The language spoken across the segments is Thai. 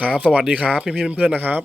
ครับ สวัสดีครับพี่พี่ๆเพื่อนๆนะครับ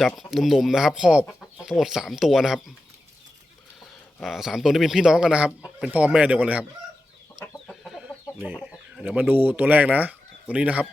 จับหนุ่มๆนะครับครอบทั้งหมดสามตัวนะครับ อ่าสามตัวนี้เป็นพี่น้องกันนะครับ เป็นพ่อแม่เดียวกันเลยครับ นี่ เดี๋ยวมาดูตัวแรกนะ ตัวนี้นะครับ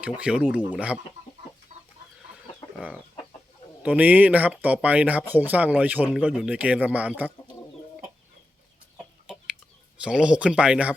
เขียวๆดูๆนะครับ อ่าตัวนี้นะครับต่อไปนะครับ โครงสร้างรอยชนก็อยู่ในเกณฑ์ประมาณสักสองโลหกขึ้นไปนะครับ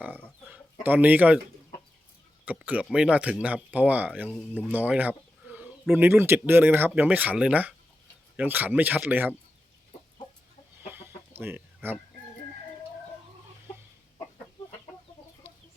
อตอนนี้ก็ กือบเกือบไม่น่าถึงนะครับ เพราะว่ายังหนุ่มน้อยนะครับ รุ่นนี้รุ่นเจ็ดเดือนเองนะครับ ยังไม่ขันเลยนะ ยังขันไม่ชัดเลยครับ นี่นครับ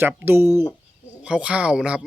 จับดูคร่าวๆนะครับ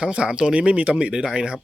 ทั้งสามตัวนี้ไม่มีตำหนิใดๆนะครับ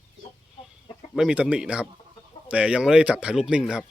ไม่มีตำหนินะครับ แต่ยังไม่ได้จับถ่ายรูปนิ่งนะครับ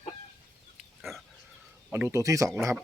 มาดูตัวที่สองนะครับ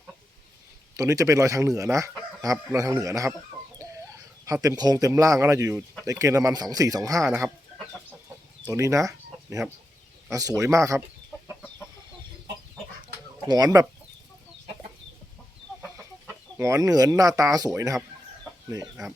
ตัวนี้จะเป็นรอยทางเหนือนะ นะครับ รอยทางเหนือนะครับ ถ้าเต็มโครงเต็มร่างก็น่าจะอยู่ในเกณฑ์ประมาณสองสี่สองห้านะครับ ตัวนี้นะนี่ครับสวยมากครับหงอนแบบหงอนเหงือนหน้าตาสวยนะครับ นี่นะครับ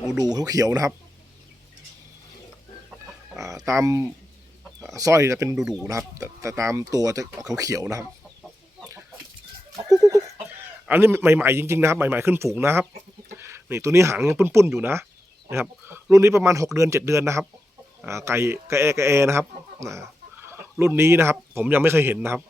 ดูดูเขียวๆนะครับาตามสร้อยจะเป็นดูๆนะครับ แต่แต่ตามตัวจะออกเขียวๆนะครับ อันนี้ใหม่ๆจริงๆนะครับ ใหม่ๆขึ้นฝูงนะครับ นี่ตัวนี้หางยังปุ้นๆอยู่นะนะครับ รุ่นนี้ประมาณหกเดือนเจ็ดเดือนนะครับ อ่าไก่ไก่แอไก่แอนะครับอ่ารุ่นนี้นะครับ ผมยังไม่เคยเห็นนะครับ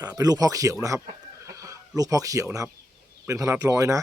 อ่าเป็นลูกพ่อเขียวนะครับ ลูกพ่อเขียวนะครับ เป็นพนัดร้อยนะ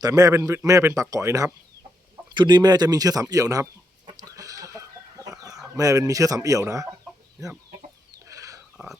แต่แม่เป็นแม่เป็นปากก๋อยนะครับ ชุดนี้แม่จะมีเชื้อสามเอี่ยวนะครับ แม่เป็นมีเชื้อสามเอี่ยวนะนะครับ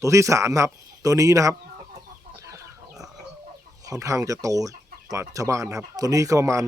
ตัวที่สามครับ ตัวนี้นะครับอ่าค่อนข้างจะโตกว่าชาวบ้านนะครับ ตัวนี้ก็ประมาณ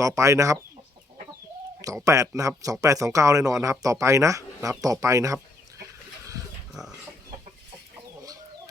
ต่อไปนะครับสองแปดนะครับสองแปดสองเก้าแน่นอนนะครับ ต่อไปนะนะครับ ต่อไปนะครับ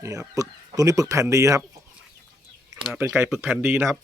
นี่ครับปึกตัวนี้ปึกแผ่นดีนะครับเป็นไก่ปึกแผ่นดีนะครับ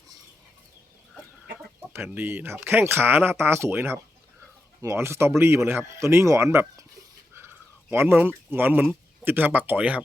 แผ่นดีนะครับ แข้งขาหน้าตาสวยนะครับ หงอนสตรอเบอรี่หมดเลยครับ ตัวนี้หงอนแบบ หงอนเหมือนหงอนเหมือน ติดไปทางปากก๋อยครับ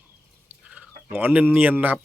หงอนเนียนๆนะครับ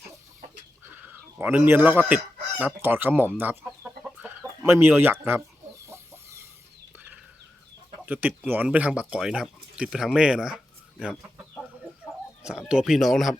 หงอนเนียนๆแล้วก็ติดนะครับกอดกระหม่อมนะครับ ไม่มีเราหยักนะครับ จะติดหงอนไปทางปากก๋อยนะครับ ติดไปทางแม่นะนะครับสามตัวพี่น้องนะครับ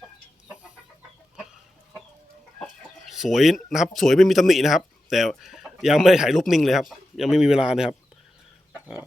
สวยนะครับ สวยไม่มีตำหนินะครับ แต่ยังไม่ถ่ายรูปนิ่งเลยครับ ยังไม่มีเวลานะครับอ่า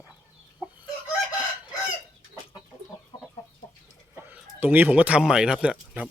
ตรงนี้ผมก็ทำใหม่นะครับ เนี่ยนะครับ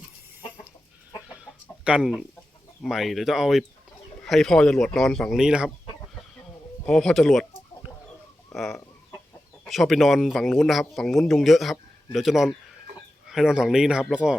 กั้นใหม่เดี๋ยวจะเอาไปให้พ่อจรวดนอนฝั่งนี้นะครับ เพราะว่าพ่อจรวดอชอบไปนอนฝั่งนู้นนะครับ ฝั่งนู้นยุงเยอะครับ เดี๋ยวจะนอนให้นอนฝั่งนี้นะครับ แล้วก็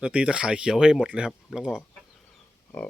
จะตีตะข่ายเขียวให้หมดเลยครับ แล้วก็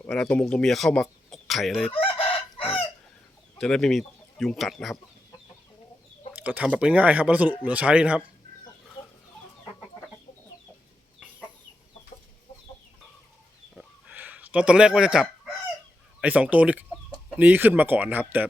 เวลาตัวมงตัวเมียเข้ามาไข่อะไรจะได้ไม่มียุงกัดนะครับ ก็ทำแบบง่ายๆครับวัสดุเหลือใช้นะครับ ก็ตอนแรกว่าจะจับ ไอ้สองตัวนี้ขึ้นมาก่อนนะครับ แต่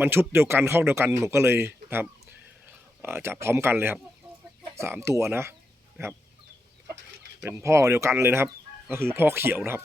มันชุดเดียวกันข้องเดียวกันผมก็เลยครับจับพร้อมกันเลยครับสามตัวนะนะครับ เป็นพ่อเดียวกันเลยนะครับ ก็คือพ่อเขียวนะครับ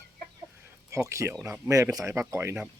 พ่อเขียวนะครับ แม่เป็นสายปลาก๋อยนะครับ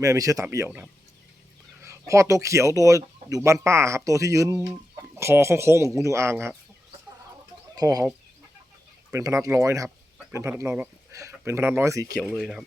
แม่ไม่เชื่อสามเอี่ยวนะครับ พ่อตัวเขียวตัวอยู่บ้านป้าครับ ตัวที่ยืนคอโค้งๆเหมือนกุญจงอางครับพ่อเขาเป็นพนัดร้อยนะครับ เป็นพนัดร้อยเป็นพนัดร้อยสีเขียวเลยนะครับ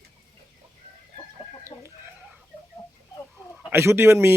ไอชุดนี้มันมี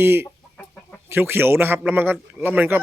เขียวๆนะครับ แล้วมันก็แล้วมันก็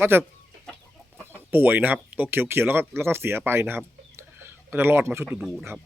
น่าจะป่วยนะครับ ตัวเขียวๆแล้วก็แล้วก็เสียไปนะครับ ก็จะรอดมาชุดดูๆนะครับ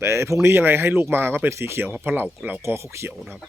แต่พวกนี้ยังไงให้ลูกมาก็เป็นสีเขียวครับเพราะเหล่าเหล่ากอเขาเขียวนะครับ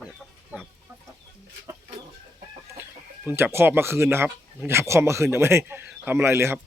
เนี่ยนะครับเพิ่งจับครอบมาคืนนะครับเพิ่งจับครอบมาคืนยังไม่ทำอะไรเลยครับ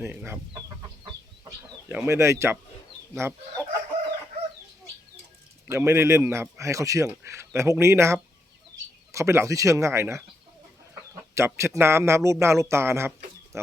นี่นะครับ ยังไม่ได้จับนะครับ ยังไม่ได้เล่นนะครับ ให้เขาเชื่อง แต่พวกนี้นะครับ เขาเป็นเหล่าที่เชื่องง่ายนะ จับเช็ดน้ำนะครับรูปหน้ารูปตานะครับ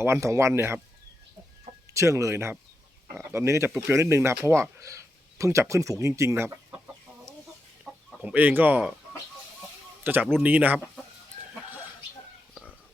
วันสองวันเนี่ยครับ เชื่องเลยนะครับตอนนี้ก็จะเปรี้ยวๆนิดนึงนะครับ เพราะว่าเพิ่งจับขึ้นฝูงจริง ๆ นะครับ ผมเองก็จะจับรุ่นนี้นะครับ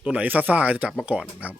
ตัวไหนซ่าๆจะจับมาก่อนนะครับ